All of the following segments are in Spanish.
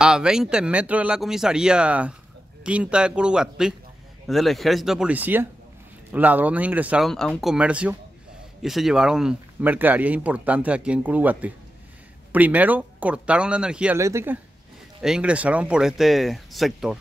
A 20 metros de la comisaría Quinta de Curuguatí del ejército de policía, ladrones ingresaron a un comercio y se llevaron mercaderías importantes aquí en Curuguatí. Primero cortaron la energía eléctrica e ingresaron por este sector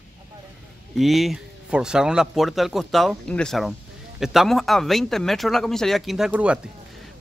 y forzaron la puerta del costado, ingresaron. Estamos a 20 metros de la comisaría Quinta de Curuguatí,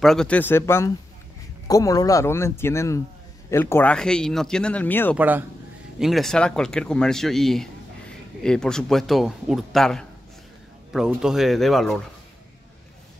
para que ustedes sepan cómo los ladrones tienen el coraje y no tienen el miedo para ingresar a cualquier comercio y eh, por supuesto hurtar productos de, valor.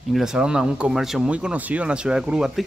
Ingresaron a un comercio muy conocido en la ciudad de Curuguatí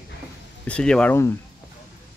y se llevaron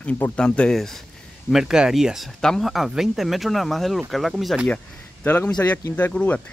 importantes mercaderías. Estamos a 20 metros nada más del local de la comisaría. Esta es la comisaría Quinta de Curuguatí.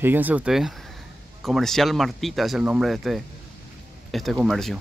Fíjense ustedes, Comercial Martita es el nombre de este, este comercio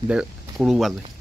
de Curuguatí.